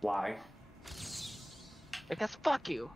Why? Because fuck you.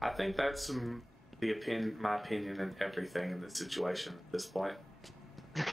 I think that's um, the opinion, my opinion, and everything in this situation at this point.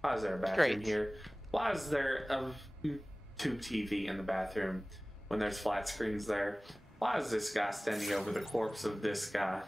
Why is there a bathroom Great. here? Why is there a tube TV in the bathroom when there's flat screens there? Why is this guy standing over the corpse of this guy?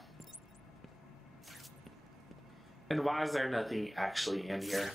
And why is there nothing actually in here?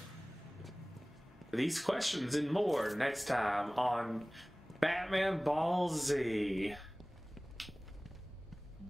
These questions and more next time on Batman Ball Z.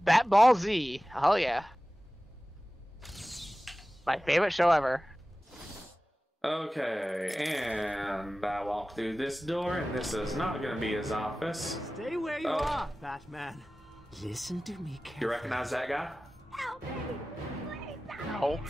Bat Ball Z. Hell yeah. My favorite show ever. Okay, and I walk through this door, and this is not going to be his office. Stay where you Oh. are, Batman. Listen to me carefully. You recognize that guy? Help me! Please help No. me!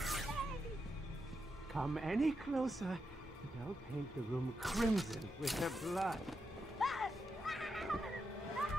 Come any closer, and I'll paint the room crimson with her blood.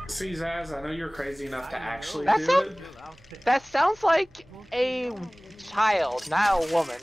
See, Zsasz, I know you're crazy enough to actually That's do not- it. That sounds like a child, not a woman.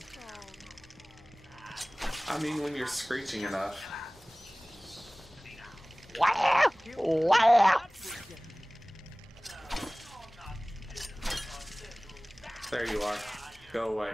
I mean, when you're screeching enough. Wow! Wow! There you are. Go away.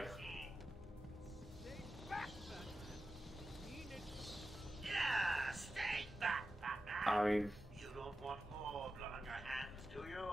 Batman. I You don't want more blood on your hands, do you?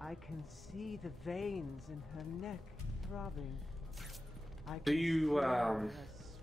I can see the veins in her neck throbbing. I Do you, um,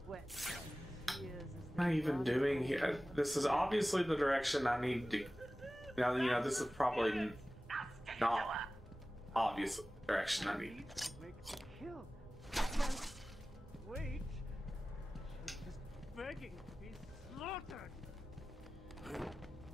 sweat and tears as what am I even doing here? This is obviously the direction I need to. Now, you know, this is probably not obvious direction I need. To kill. Batman, Wait. She's just begging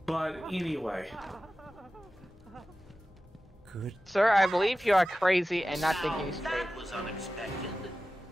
But anyway, Good. Sir, I believe you are crazy and not Now, thinking straight. that was unexpected.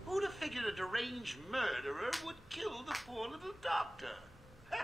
Who'd have figured a deranged murderer would kill the poor little doctor?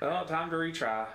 well, time to retry.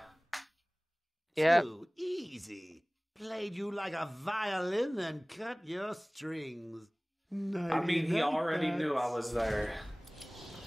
Yeah. Too easy. Played you like a violin and cut your strings. I mean, he already knew I was there.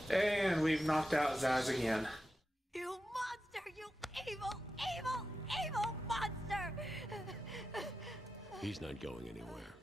And we've knocked out Zsasz again. You monster! You evil, evil, evil monster! He's not going anywhere.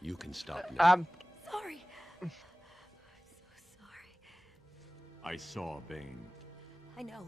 You can stop now. Um, sorry. I'm so sorry. I saw Bane. I know.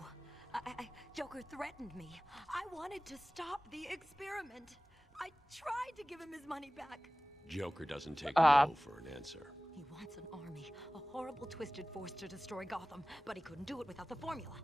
I, I, Joker threatened me. I wanted to stop the experiment. I tried to give him his money back. Joker doesn't take Uh, no for an answer. He wants an army, a horrible, twisted force to destroy Gotham, but he couldn't do it without the formula.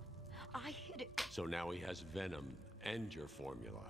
I hid it. So now he has Venom and your formula.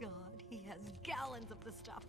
God, he has gallons of the stuff.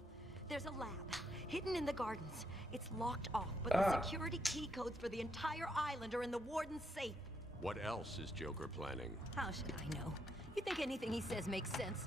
There's a lab hidden in the gardens. It's locked off, but the Ah. security key codes for the entire island are in the warden's safe. What else is Joker planning? How should I know? You think anything he says makes sense?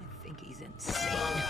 I think he's insane.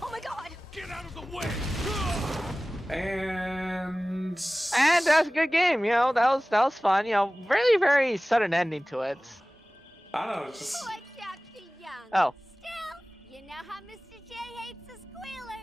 Oh my god! Get out of the way! And. and that's a good game. You know, that was that was fun. You know, very very sudden ending to it. I don't know, just. What's Dr. Young? Oh. Still, you know how Mr. J hates a squealer.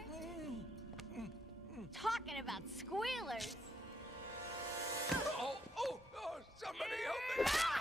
Talking about squealers. Oh, oh, oh, somebody help That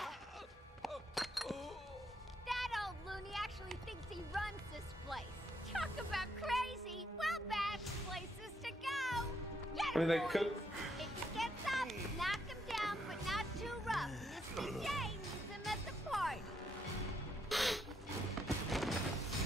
needs him at the party.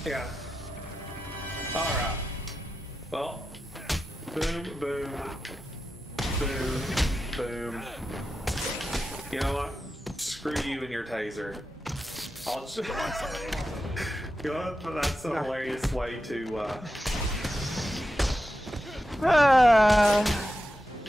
Yeah. Alright. Well. Boom, boom. Boom, boom. You know what? Screw you and your taser. I'll just. you know? That's a hilarious way to, uh.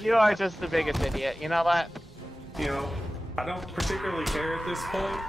You are just the biggest idiot. You know that? You know, I don't particularly care at this point.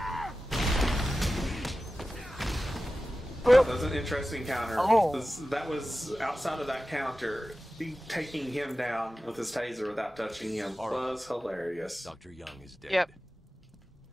That was an interesting counter. Oh. That was outside of that counter. he Taking him down with his taser without touching him All right. was hilarious. Dr. Young is dead. Yep.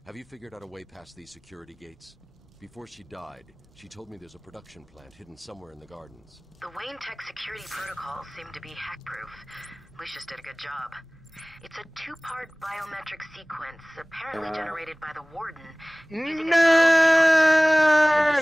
Have you figured out a way past these security gates? Before she died, she told me there's a production plant hidden somewhere in the gardens. The Wayne Tech security protocols seem to be hack-proof. Lucius did a good job. It's a two-part biometric sequence, apparently Uh. generated by the Warden. Nerd!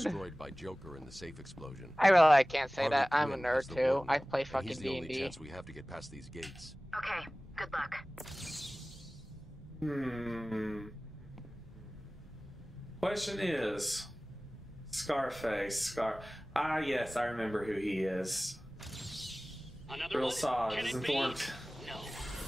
Destroyed by Joker in the safe explosion. I really I can't say Harley that. I'm a nerd too. Warden, I play and fucking he's the D only and D. chance we have to get past these gates. Okay, good luck. Hmm. Question is Scarface. Scar. Ah, yes, I remember who he is. Another Real one? Saw Can is it be? informed. No,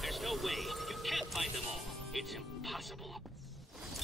there's no way. You can't find them all. It's impossible.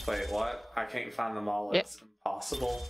Wait, what? I can't find them all. Yeah. It's impossible.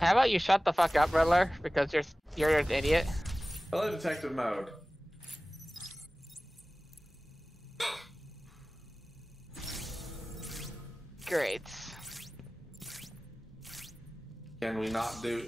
How about you shut the fuck up, Riddler? Because you're you're an idiot. Hello, detective mode. Great. Can we not do?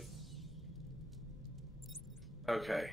Okay.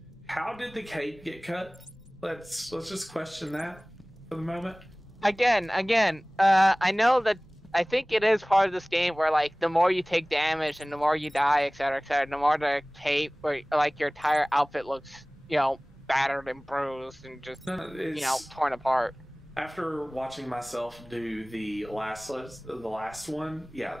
How did the cape get cut? Let's let's just question that for the moment. Again, again. Uh, I know that. I think it is part of this game where like the more you take damage and the more you die, etc., etc., the more the cape or like your entire outfit looks, you know, battered and bruised and just No, you know torn apart. after watching myself do the last the last one, yeah,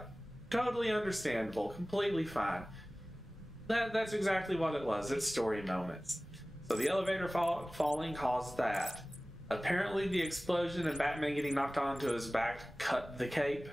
totally understandable, completely fine. That that's exactly what it was. It's story moments. So the elevator fall, falling caused that. Apparently, the explosion and Batman getting knocked onto his back cut the cape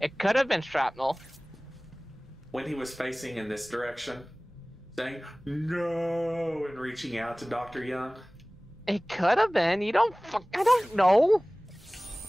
It could have been shrapnel. when he was facing in this direction, saying no and reaching out to Doctor Young. It could have been. You don't. Fuck, I don't know.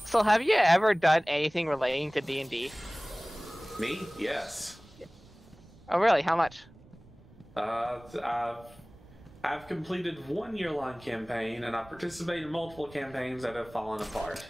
So have you ever done anything relating to D and D? Me? Yes. Oh really? How much? Uh, I've I've completed one year-long campaign, and I participated in multiple campaigns that have fallen apart.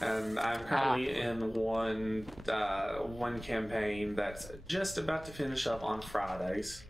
And I'm currently in one uh, one campaign that's just about to finish up on Fridays.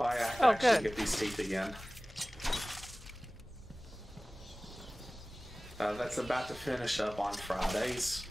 I Oh, actually good. get these teeth again. Uh, that's about to finish up on Fridays,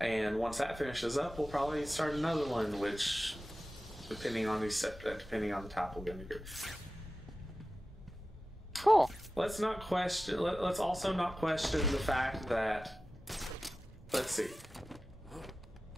and once that finishes up, we'll probably start another one, which depending on the set, uh, depending on the type we're gonna do. Cool. Let's not question. Let, let's also not question the fact that. Let's see.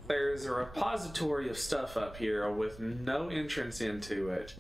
There's a repository of stuff up here with no entrance into it,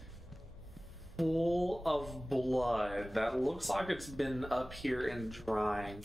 full of blood that looks like it's been up here and drying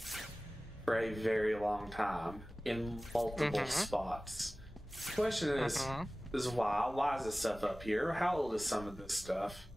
for a very long time in multiple Mhm. spots. Question is, Mhm. is why? Why is this stuff up here? How old is some of this stuff?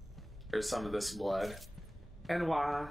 Or some of this blood? And why?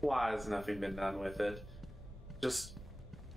Why has nothing been done with it? Just,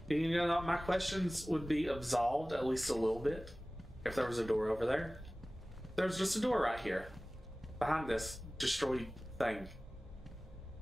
you know, my questions would be absolved at least a little bit if there was a door over there. There's just a door right here behind this destroyed thing.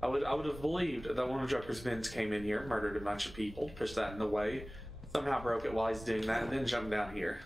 I would I would have believed that one of Joker's men came in here, murdered a bunch of people, pushed that in the way, somehow broke it while he's doing that, and then jumped down here.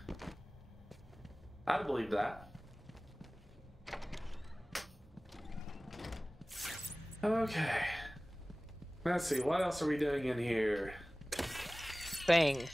I'd have believed that. Okay. Let's see, what else are we doing in here? Thing.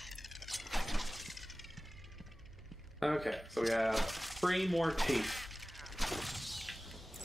Okay, so we have three more teeth.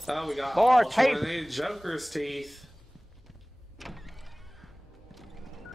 Oh, we got More also teeth. we need Joker's teeth.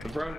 The bro-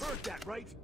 We're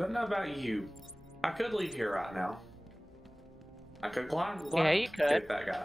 Don't know about you. I could leave here right now. I could glide, glide Yeah, you could. get that guy.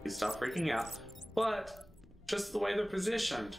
Please stop freaking out. But just the way they're positioned.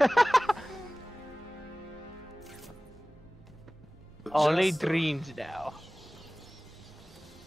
Only dreams now.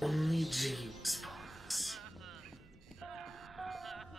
Only Bonds.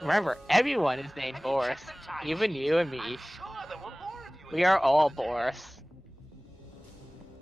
Remember, everyone is named Boris, even you and me. Sure, there were more We are all Boris.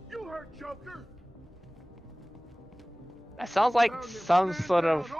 You heard Joker. That sounds like some sort of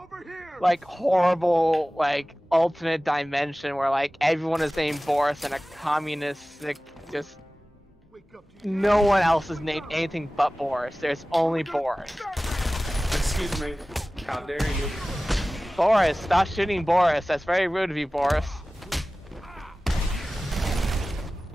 like horrible like alternate dimension where like everyone is named Boris and a communistic just no one else is named anything but Boris. There's only Boris. Excuse me. How dare you? Boris, stop shooting Boris. That's very rude of you, Boris.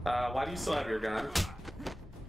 Uh, why do you still have your gun?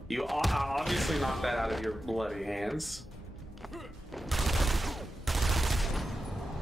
You obviously knocked that out of your bloody hands.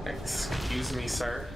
Excuse me, sir.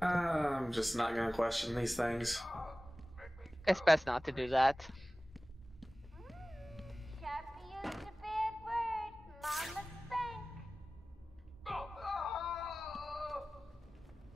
I'm just not gonna question these things. It's best not to do that.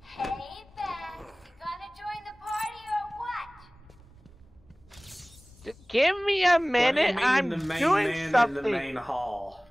Hey, Beth, you gonna join the party or what? Give me a minute. What do you mean I'm the main doing man something. in the main hall.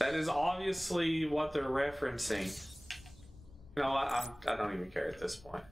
That is obviously what they're referencing. You know what? I'm, I don't even care at this point.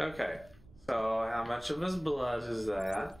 Okay, so how much of his blood is that?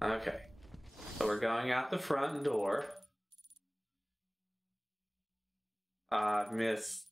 Okay, so we're going out the front door. Uh, miss.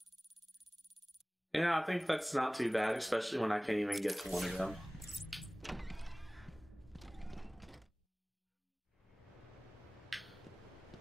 Yeah, I think that's not too bad, especially when I can't even get to one of them.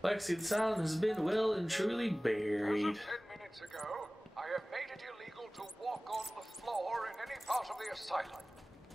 Lexi the Silent has been well and truly buried. Ten minutes ago, I have made it illegal to walk on the floor in any part of the asylum.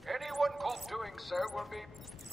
Anyone caught doing so will be.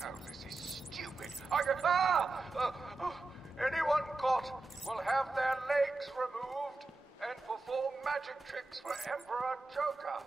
Oh, this is stupid. I can. Ah! Uh, uh, anyone caught will have their legs removed and perform magic tricks for Emperor Joker.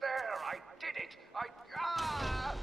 There, I did it. I. Ah!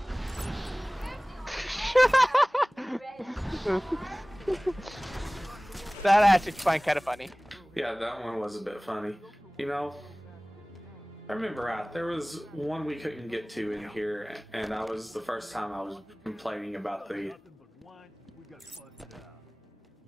that actually find kind of funny. Yeah, that one was a bit funny. You know, I remember right, there was one we couldn't get to in here, and that was the first time I was complaining about the.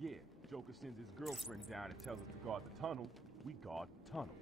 Yeah, Joker sends his girlfriend down and tells us to guard the tunnel. We guard the tunnel.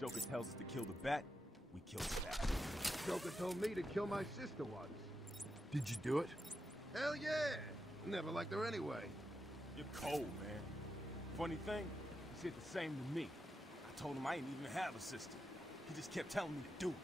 Joker tells us to kill the bat. We kill the bat. Joker told me to kill my sister once. Did you do it? Hell yeah! Never liked her anyway. You're cold, man. Funny thing, he said the same to me. I told him I didn't even have a sister. He just kept telling me to do it.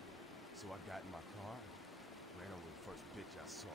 So I got in my car and ran over the first bitch I saw.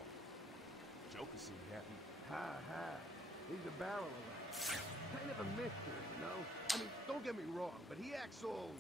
Joker seemed happy. Ha ha. He's a barrel of that. Kind of a mystery, you know? I mean, don't get me wrong, but he acts all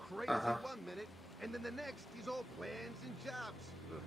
crazy Uh-huh. one minute, and then the next, he's all plans and jobs. Ugh,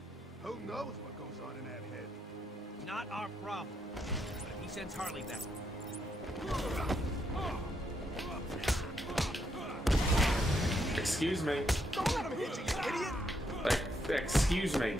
Who knows what goes on in that head? Not our problem. But if he sends Harley back. Excuse me. Don't let him hit you, you idiot! Like, excuse me.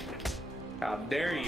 How dare you?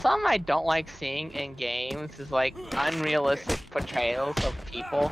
Something I don't like seeing in games is like unrealistic portrayals of people.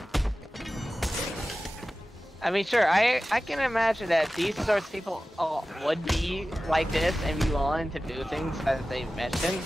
I mean, sure, I I can imagine that these sorts of people uh, would be like this and be willing to do things as they mentioned,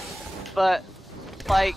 but like,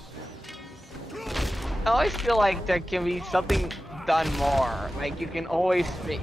I always feel like there can be something done more. Like you can always be.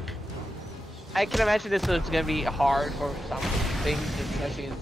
I can imagine this is gonna be hard for some things, especially in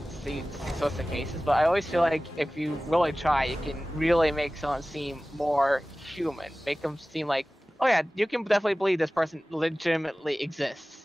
sorts of cases. But I always feel like if you really try, you can really make someone seem more human. Make them seem like, oh yeah, you can definitely believe this person legitimately exists.